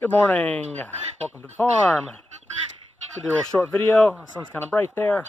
Good morning. Welcome to the farm. To do a little short video. The sun's kind of bright there.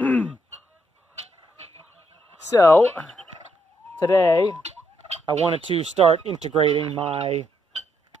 so, today I wanted to start integrating my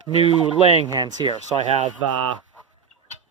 new laying hens here. So I have uh,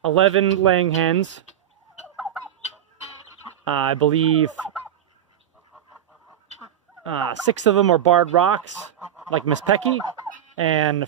11 laying hens. Uh, I believe uh, six of them are barred rocks, like Miss Pecky, and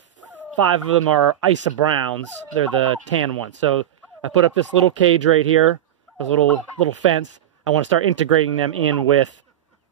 five of them are ISA Browns. They're the tan ones. So I put up this little cage right here, this little little fence. I want to start integrating them in with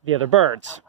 the other birds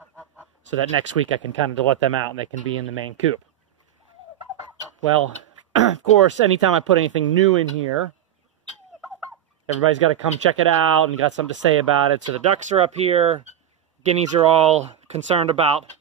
so that next week I can kind of let them out and they can be in the main coop. Well, of course, anytime I put anything new in here, everybody's got to come check it out and got something to say about it. So the ducks are up here. Guineas are all concerned about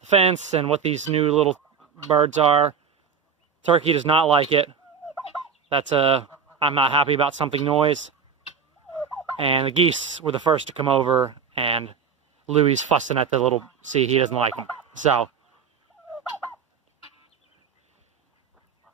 the fence and what these new little birds are. Turkey does not like it. That's a, I'm not happy about something noise. And the geese were the first to come over and Louis fussing at the little, see, he doesn't like them. So, of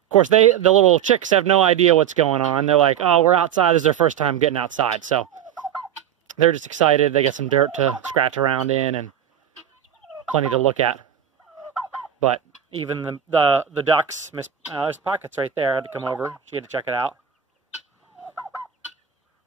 course, they, the little chicks have no idea what's going on. They're like, oh, we're outside. This is their first time getting outside. So they're just excited. They get some dirt to scratch around in and plenty to look at. Even the the, the ducks, Miss, uh, there's pockets right there. I had to come over. She had to check it out.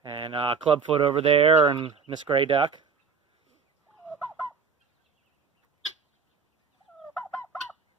And uh, Clubfoot over there and Miss Gray Duck.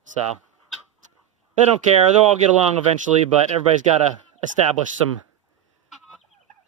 So they don't care. They'll all get along eventually, but everybody's got to establish some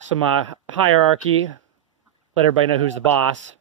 some uh, hierarchy. Let everybody know who's the boss.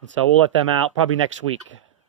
And so we'll let them out probably next week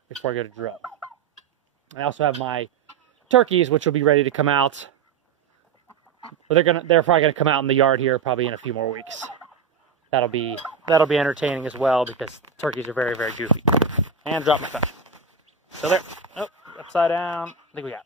before I go to drill. I also have my turkeys, which will be ready to come out. But they're gonna they're probably gonna come out in the yard here probably in a few more weeks. That'll be that'll be entertaining as well because turkeys are very, very goofy. And drop my phone. So there. Oh, upside down. I think we got.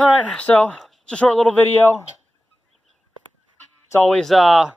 Alright, so it's a short little video. It's always uh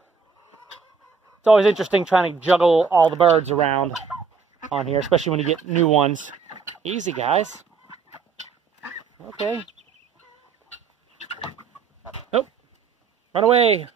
it's always interesting trying to juggle all the birds around on here, especially when you get new ones. Easy, guys. Okay. Oh, run away.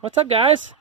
What's up, guys?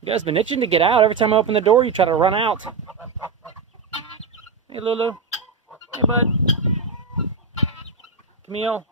You guys been itching to get out. Every time I open the door, you try to run out. Hey, Lulu. Hey, bud. Camille.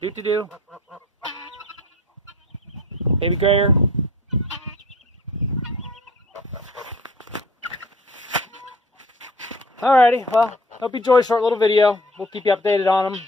Do to do. Baby Grayer. Alrighty, well, hope you enjoyed a short little video. We'll keep you updated on them.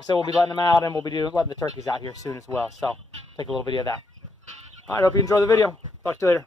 So we'll be letting them out and we'll be doing letting the turkeys out here soon as well. So take a little video of that. Alright, hope you enjoy the video. Talk to you later.